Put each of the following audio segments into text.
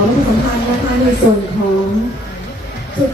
อประชาสัมพันธ์นะคะในส่วนของจุด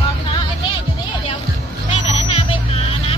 บอกนะไอ้แม่อยู่นี่เดี๋ยวแม่กับนันนาไปหานะ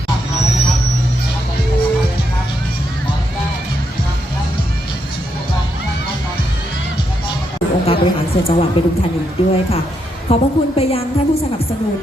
องค์การบริหารส่วนจังหวัดปทุมธานีด้วยค่ะ ขอบพระคุณไปยังท่านผู้สนับสนุน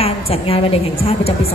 การจัดงานวันเด็กแห่งชาติประจำปี2560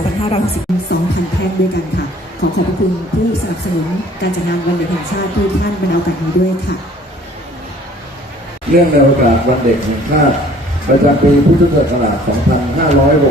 2,000แท่งด้วยกันค่ะ ขอขอบพระคุณผู้สนับสนุนการจัดงานวันเด็กแห่งชาติทุกท่านบรรดาโอกาสนี้ด้วยค่ะ เรื่องในโอกาสวันเด็กแห่งชาติประจำปีพุทธศักราช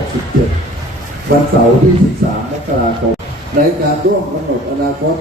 2567 วันเสาร์ที่ 13 มกราคม ในการร่วมกำหนดอนาคต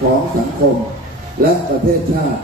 ของสังคม และประเทศชาติ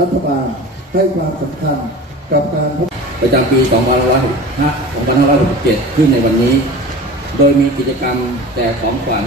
รัฐบาลให้ความสำคัญกับการพัฒ ประจำปี2567 ขึ้นในวันนี้ โดยมีกิจกรรมแจกของขวัญ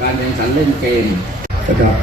การแข่งขันเล่นเกมนะครับ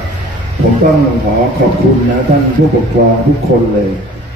ผมต้องขอขอบคุณนะท่านผู้ปกครองทุกคนเลย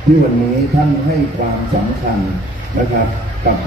ที่วันนี้ท่านให้ความสำคัญนะครับกับ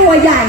ตัวใหญ่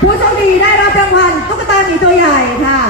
ผู้โชคดีได้รับรางวัลตุ๊กตาหมีตัวใหญ่ค่ะ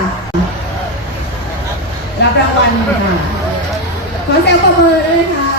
รับรางวัลค่ะขอเสียงปรบมือด้วยค่ะ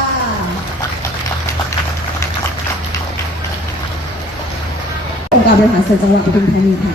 องค์การบริหารส่วนจังหวัดปทุมธานีค่ะ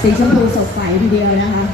สีชมพูสดใสทีเดียวนะคะ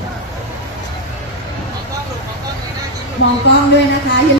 มองกล้องด้วยนะคะ